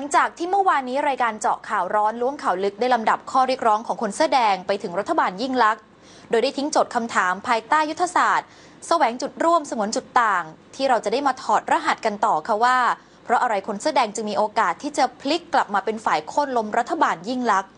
ลังจากที่เมื่อวานนี้รายการเจาะข่าวร้อนล้วงข่าวลึกได้ลำดับข้อเรียกร้องของคนเสื้อแดงไปถึงรัฐบาลยิ่งลักษณ์ โดยได้ทิ้งโจทย์คำถามภายใต้ยุทธศาสตร์ แสวงจุดร่วมสงวนจุดต่าง ที่เราจะได้มาถอดรหัสกันต่อค่ะว่า เพราะอะไรคนเสื้อแดงจึงมีโอกาสที่จะพลิกกลับมาเป็นฝ่ายโค่นลมรัฐบาลยิ่งลักษณ์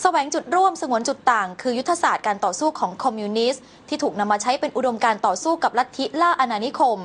แสวงจุดร่วมสงวนจุดต่าง คือยุทธศาสตร์การต่อสู้ของคอมมิวนิสต์ที่ถูกนำมาใช้เป็นอุดมการต่อสู้กับลัทธิล่าอาณานิคม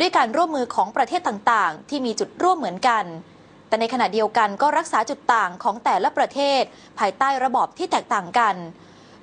ด้วยการร่วมมือของประเทศต่างๆ ที่มีจุดร่วมเหมือนกัน แต่ในขณะเดียวกันก็รักษาจุดต่างของแต่ละประเทศ ภายใต้ระบอบที่แตกต่างกัน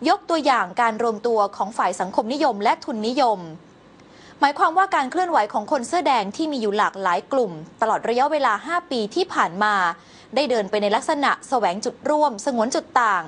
ยกตัวอย่างการรวมตัวของฝ่ายสังคมนิยมและทุนนิยม หมายความว่าการเคลื่อนไหวของคนเสื้อแดงที่มีอยู่หลากหลายกลุ่ม ตลอดระยะเวลา 5 ปีที่ผ่านมา ได้เดินไปในลักษณะแสวงจุดร่วม สงวนจุดต่าง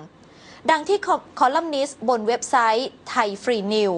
ดังที่คอลัมนิสต์บนเว็บไซต์ไทยฟรีนิว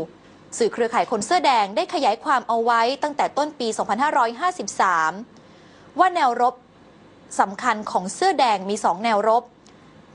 สื่อเครือข่ายคนเสื้อแดงได้ขยายความเอาไว้ตั้งแต่ต้นปี 2553 ว่าแนวรบ สำคัญของเสื้อแดงมีสองแนวรบ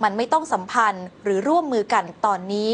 มันไม่ต้องสัมพันธ์หรือร่วมมือกันตอนนี้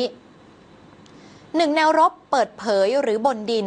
หนึ่งแนวรบเปิดเผยหรือบนดิน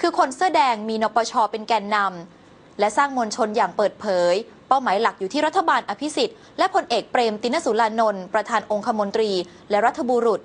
คือคนเสื้อแดงมีนปชเป็นแกนนำและสร้างมวลชนอย่างเปิดเผย เป้าหมายหลักอยู่ที่รัฐบาลอภิสิทธิ์และพลเอกเปรมตินสุรานนท์ประธานองคมนตรี และรัฐบุรุษ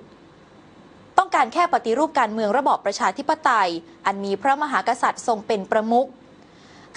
ต้องการแค่ปฏิรูปการเมืองระบอบประชาธิปไตย อันมีพระมหากษัตริย์ทรงเป็นประมุข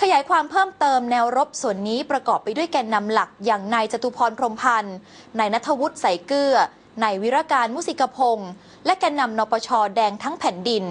ขยายความเพิ่มเติมแนวรบส่วนนี้ประกอบไปด้วยแกนนำหลักอย่างนายจตุพรพรมพันธ์นายนัทวุฒิใสเกื้อนายวิรการมุสิกพงศ์และแกนนำนปชแดงทั้งแผ่นดิน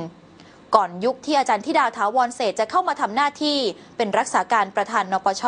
ก่อนยุคที่อาจารย์ธิดาถาวรเศษจะเข้ามาทำหน้าที่เป็นรักษาการประธานนปช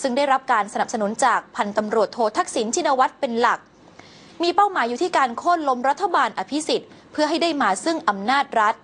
ซึ่งได้รับการสนับสนุนจากพันตำรวจโททักษิณชินวัตรเป็นหลัก มีเป้าหมายอยู่ที่การโค่นล้มรัฐบาลอภิสิทธิ์เพื่อให้ได้มาซึ่งอำนาจรัฐ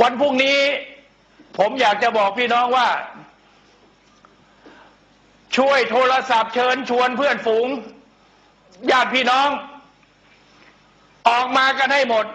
วันพรุ่งนี้ ผมอยากจะบอกพี่น้องว่า ช่วยโทรศัพท์เชิญชวนเพื่อนฝูง ญาติพี่น้อง ออกมากันให้หมด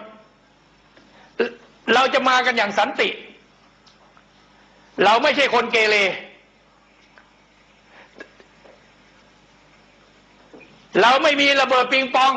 เราจะมากันอย่างสันติ เราไม่ใช่คนเกเรเราไม่มีระเบิดปิงปอง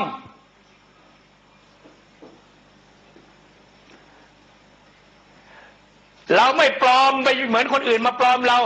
เราไม่ปลอมไปเหมือนคนอื่นมาปลอมเรา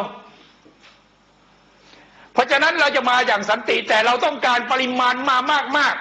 เพราะฉะนั้นเราจะมาอย่างสันติแต่เราต้องการปริมาณมามาก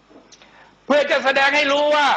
ๆ เพื่อจะแสดงให้รู้ว่า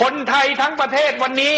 คนไทยทั้งประเทศวันนี้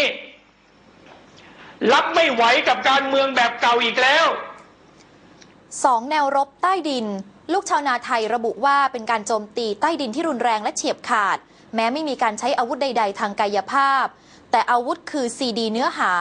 รับไม่ไหวกับการเมืองแบบเก่าอีกแล้วสองแนวรบใต้ดิน ลูกชาวนาไทยระบุว่าเป็นการโจมตีใต้ดินที่รุนแรงและเฉียบขาด แม้ไม่มีการใช้อาวุธใด ๆ ทางกายภาพ แต่อาวุธคือซีดีเนื้อหา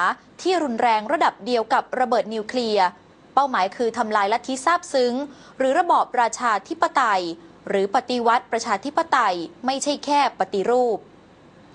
ที่รุนแรงระดับเดียวกับระเบิดนิวเคลียร์ เป้าหมายคือทำลายลัทธิทราบซึ้ง หรือระบอบราชาธิปไตย หรือปฏิวัติประชาธิปไตยไม่ใช่แค่ปฏิรูป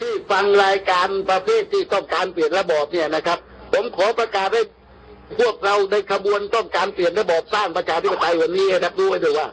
ที่ฟังรายการประเภทที่ต้องการเปลี่ยนระบอบเนี่ยนะครับ ผมขอประกาศให้พวกเราในขบวนต้องการเปลี่ยนระบอบสร้างประชาธิปไตยวันนี้นะครับรู้ไว้ด้วยว่า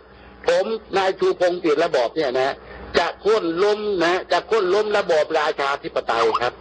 ผมนายชูพงศ์เปลี่ยนระบอบเนี่ยนะจะโค่นล้มนะจะโค่นล้มระบอบราชาธิปไตยครับ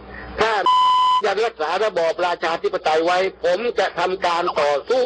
ยังรักษาระบอบราชาธิปไตยไว้ ผมจะทำการต่อสู้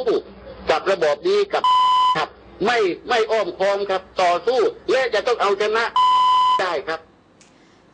กับระบอบนี้กับครับ ไม่ไม่อ้อมค้อมครับต่อสู้และจะต้องเอาชนะได้ครับ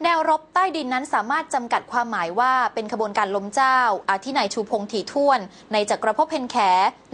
แนวรบใต้ดินนั้นสามารถจำกัดความหมายว่าเป็นขบวนการล้มเจ้า อาทินายชูพงษ์ถี่ท่วน ในจักรภพเพนแข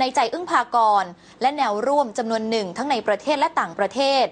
ในใจอึ้งพากร และแนวร่วมจำนวนหนึ่งทั้งในประเทศและต่างประเทศ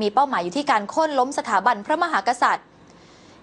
มีเป้าหมายอยู่ที่การโค่นล้มสถาบันพระมหากษัตริย์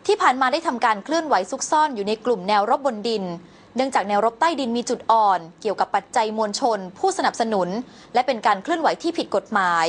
ที่ผ่านมาได้ทำการเคลื่อนไหวซุกซ่อนอยู่ในกลุ่มแนวรบบนดิน เนื่องจากแนวรบใต้ดินมีจุดอ่อน เกี่ยวกับปัจจัยมวลชน ผู้สนับสนุน และเป็นการเคลื่อนไหวที่ผิดกฎหมาย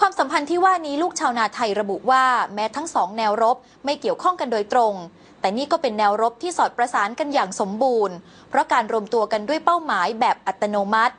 ความสัมพันธ์ที่ว่านี้ลูกชาวนาไทยระบุว่าแม้ทั้งสองแนวรบไม่เกี่ยวข้องกันโดยตรง แต่นี่ก็เป็นแนวรบที่สอดประสานกันอย่างสมบูรณ์ เพราะการรวมตัวกันด้วยเป้าหมายแบบอัตโนมัติ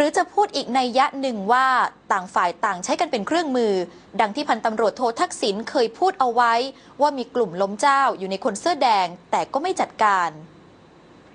หรือจะพูดอีกในยะหนึ่งว่าต่างฝ่ายต่างใช้กันเป็นเครื่องมือ ดังที่พันตำรวจโททักษิณเคยพูดเอาไว้ ว่ามีกลุ่มล้มเจ้าอยู่ในคนเสื้อแดงแต่ก็ไม่จัดการ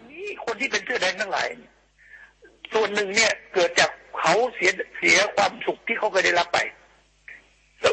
นี่คนที่เป็นเสื้อแดงทั้งหลายส่วนหนึ่งเนี่ยเกิดจากเขาเสียเสียความสุขที่เขาเคยได้รับไป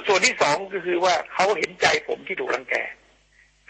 ส่วนที่สองก็คือว่าเขาเห็นใจผมที่ถูกรังแก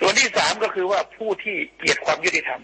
ส่วนที่สามก็คือว่าผู้ที่เกลียดความยุติธรรม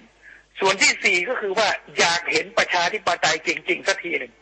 ส่วนที่สี่ก็คือว่าอยากเห็นประชาธิปไตยจริงๆสักทีหนึ่ง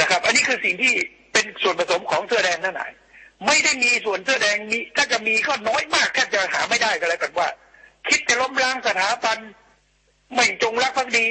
นะครับ อันนี้คือสิ่งที่เป็นส่วนผสมของเสื้อแดงทั้งหลายไม่ได้มีส่วนเสื้อแดงมีถ้าจะมีก็น้อยมากแทบจะหาไม่ได้ก็แล้วกันว่า คิดจะล้มล้างสถาบันไม่จงรักภักดี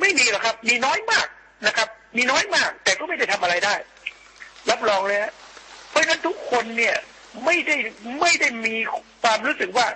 ไม่มีหรอกครับ มีน้อยมากนะครับ มีน้อยมาก แต่ก็ไม่ได้ทำอะไรได้ รับรองเลยฮะเพราะฉะนั้นทุกคนเนี่ยไม่ได้ไม่ได้มีความรู้สึกว่า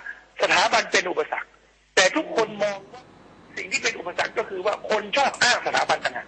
สถาบันเป็นอุปสรรค แต่ทุกคนมองว่าสิ่งที่เป็นอุปสรรคก็คือว่าคนชอบอ้างสถาบันต่าง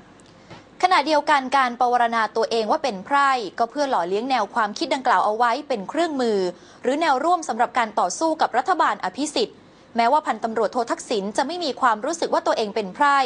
ขณะเดียวกันการปรวรณาตัวเองว่าเป็นไพร่ก็เพื่อหล่อเลี้ยงแนวความคิดดังกล่าวเอาไว้เป็นเครื่องมือ หรือแนวร่วมสำหรับการต่อสู้กับรัฐบาลอภิสิทธิ์แม้ว่าพันตำรวจโททักษิณจะไม่มีความรู้สึกว่าตัวเองเป็นไพร่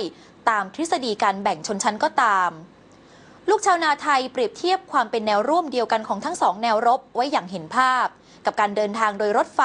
ตามทฤษฎีการแบ่งชนชั้นก็ตาม ลูกชาวนาไทยเปรียบเทียบความเป็นแนวร่วมเดียวกันของทั้งสองแนวรบไว้อย่างเห็นภาพ กับการเดินทางโดยรถไฟ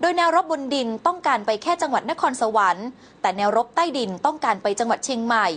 โดยแนวรบบนดินต้องการไปแค่จังหวัดนครสวรรค์ แต่แนวรบใต้ดินต้องการไปจังหวัดเชียงใหม่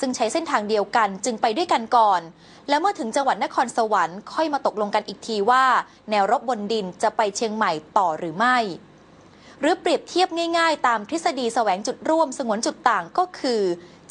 ซึ่งใช้เส้นทางเดียวกันจึงไปด้วยกันก่อน และเมื่อถึงจังหวัดนครสวรรค์ค่อยมาตกลงกันอีกทีว่า แนวรบบนดินจะไปเชียงใหม่ต่อหรือไม่ หรือเปรียบเทียบง่าย ๆ ตามทฤษฎีแสวงจุดร่วมสงวนจุดต่างก็คือ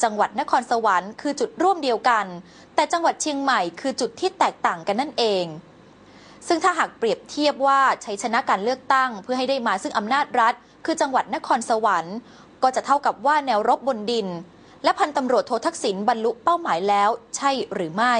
จังหวัดนครสวรรค์คือจุดร่วมเดียวกัน แต่จังหวัดเชียงใหม่คือจุดที่แตกต่างกันนั่นเอง ซึ่งถ้าหากเปรียบเทียบว่าใช้ชนะการเลือกตั้ง เพื่อให้ได้มาซึ่งอำนาจรัฐ คือจังหวัดนครสวรรค์ ก็จะเท่ากับว่าแนวรบบนดิน และพันตำรวจโททักษิณบรรลุเป้าหมายแล้ว ใช่หรือไม่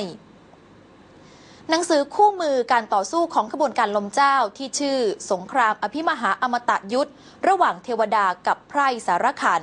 หนังสือคู่มือการต่อสู้ของขบวนการลมเจ้าที่ชื่อ สงครามอภิมหาอมตะยุทธ ระหว่างเทวดากับไพร่สารขัน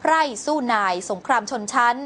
ไพร่สู้นาย สงครามชนชั้น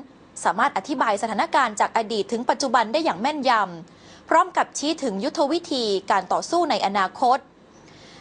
สามารถอธิบายสถานการณ์จากอดีตถึงปัจจุบันได้อย่างแม่นยำ พร้อมกับชี้ถึงยุทธวิธีการต่อสู้ในอนาคต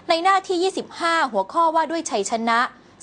ในหน้าที่ 25 หัวข้อว่าด้วยชัยชนะ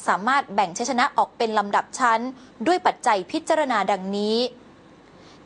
สามารถแบ่งชัยชนะออกเป็นลำดับชั้น ด้วยปัจจัยพิจารณาดังนี้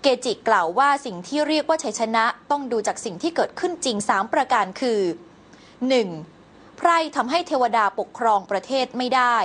เกจิกล่าวว่าสิ่งที่เรียกว่าชัยชนะต้องดูจากสิ่งที่เกิดขึ้นจริง 3 ประการคือ 1. ไพร่ทำให้เทวดาปกครองประเทศไม่ได้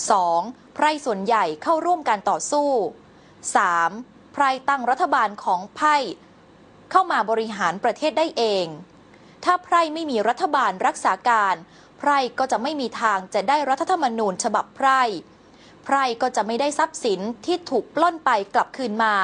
2. ไพร่ส่วนใหญ่เข้าร่วมการต่อสู้ 3. ไพร่ตั้งรัฐบาลของไพ่ เข้ามาบริหารประเทศได้เอง ถ้าไพร่ไม่มีรัฐบาลรักษาการ ไพร่ก็จะไม่มีทางจะได้รัฐธรรมนูญฉบับไพร่ไพร่ก็จะไม่ได้ทรัพย์สินที่ถูกปล้นไปกลับคืนมา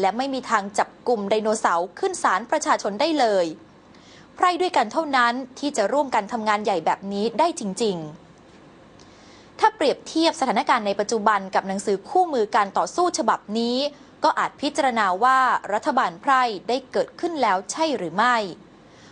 และไม่มีทางจับกลุ่มไดโนเสาร์ขึ้นศาลประชาชนได้เลย ไพร่ด้วยกันเท่านั้นที่จะร่วมกันทำงานใหญ่แบบนี้ได้จริง ๆ ถ้าเปรียบเทียบสถานการณ์ในปัจจุบันกับหนังสือคู่มือการต่อสู้ฉบับนี้ ก็อาจพิจารณาว่ารัฐบาลไพร่ได้เกิดขึ้นแล้วใช่หรือไม่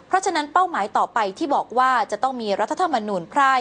เพราะฉะนั้นเป้าหมายต่อไปที่บอกว่าจะต้องมีรัฐธรรมนูญไพร่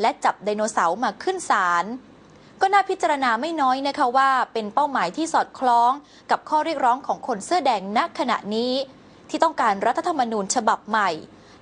และจับไดโนเสาร์มาขึ้นศาลก็น่าพิจารณาไม่น้อยนะคะว่า เป็นเป้าหมายที่สอดคล้องกับข้อเรียกร้องของคนเสื้อแดงณขณะนี้ ที่ต้องการรัฐธรรมนูญฉบับใหม่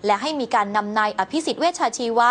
และให้มีการนำนายอภิสิทธิ์เวชชาชีวะ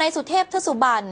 นายสุเทพทสุบัน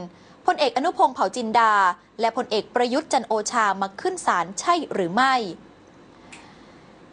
พลเอกอนุพงษ์เผ่าจินดา และพลเอกประยุทธ์จันโอชามาขึ้นศาลใช่หรือไม่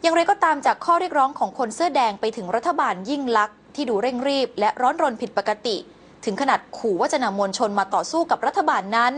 อย่างไรก็ตามจากข้อเรียกร้องของคนเสื้อแดงไปถึงรัฐบาลยิ่งลักษณ์ที่ดูเร่งรีบ และร้อนรนผิดปกติ ถึงขนาดขู่ว่าจะนำมวลชนมาต่อสู้กับรัฐบาลนั้น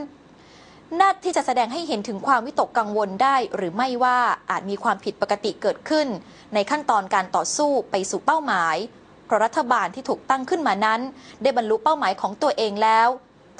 น่าที่จะแสดงให้เห็นถึงความวิตกกังวลได้ หรือไม่ว่าอาจมีความผิดปกติเกิดขึ้น ในขั้นตอนการต่อสู้ไปสู่เป้าหมาย เพราะรัฐบาลที่ถูกตั้งขึ้นมานั้น ได้บรรลุเป้าหมายของตัวเองแล้ว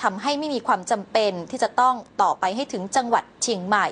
ทำให้ไม่มีความจำเป็นที่จะต้องต่อไปให้ถึงจังหวัดเชียงใหม่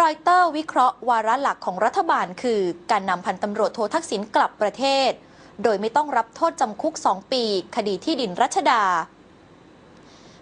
รอยเตอร์วิเคราะห์วาระหลักของรัฐบาลคือการนำพันตำรวจโททักษิณกลับประเทศ โดยไม่ต้องรับโทษจำคุก 2 ปี คดีที่ดินรัชดา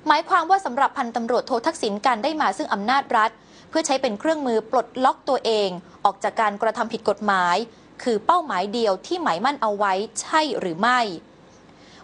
หมายความว่าสำหรับพันตำรวจโททักษิณการได้มาซึ่งอำนาจรัฐ เพื่อใช้เป็นเครื่องมือปลดล็อกตัวเอง ออกจากการกระทำผิดกฎหมาย คือเป้าหมายเดียวที่หมายมั่นเอาไว้ใช่หรือไม่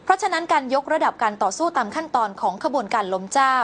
เพราะฉะนั้นการยกระดับการต่อสู้ตามขั้นตอนของขบวนการล้มเจ้า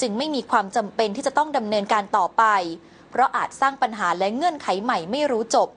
จึงไม่มีความจำเป็นที่จะต้องดำเนินการต่อไป เพราะอาจสร้างปัญหาและเงื่อนไขใหม่ไม่รู้จบ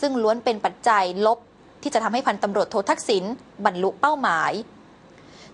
ซึ่งล้วนเป็นปัจจัยลบ ที่จะทำให้พันตำรวจโททักษิณบรรลุเป้าหมาย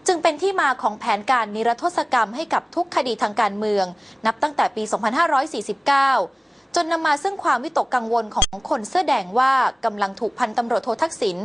จึงเป็นที่มาของแผนการนิรโทษกรรมให้กับทุกคดีทางการเมือง นับตั้งแต่ปี 2549 จนนำมาซึ่งความวิตกกังวลของคนเสื้อแดงว่ากำลังถูกพันตำรวจโททักษิณ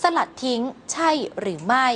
สลัดทิ้งใช่หรือไม่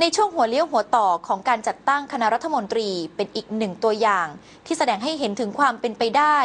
ในช่วงหัวเลี้ยวหัวต่อของการจัดตั้งคณะรัฐมนตรีเป็นอีกหนึ่งตัวอย่าง ที่แสดงให้เห็นถึงความเป็นไปได้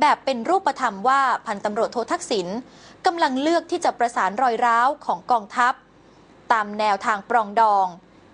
แบบเป็นรูปธรรมว่าพันตำรวจโททักษิณกำลังเลือกที่จะประสานรอยร้าวของกองทัพ ตามแนวทางปรองดอง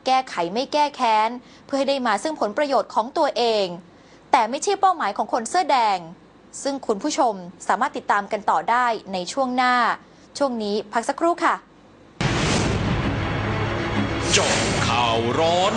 แก้ไขไม่แก้แค้น เพื่อให้ได้มาซึ่งผลประโยชน์ของตัวเอง แต่ไม่ใช่เป้าหมายของคนเสื้อแดง ซึ่งคุณผู้ชมสามารถติดตามกันต่อได้ในช่วงหน้า ช่วงนี้พักสักครู่ค่ะ เจาะข่าวร้อน